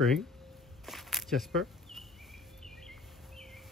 Bring. Jasper.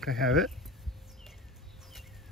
Can I have it?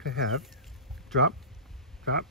Can I have? Drop. Drop.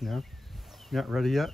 No? Not ready yet?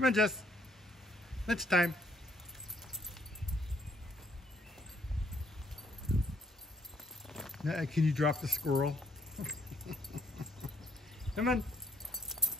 Come on, Jess. Lunchtime. Uh, Can you drop the squirrel? Come on.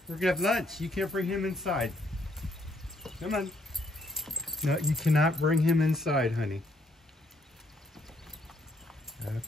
We're gonna have lunch. You can't bring him inside. Come on. No, you cannot bring him inside, honey.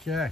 Okay.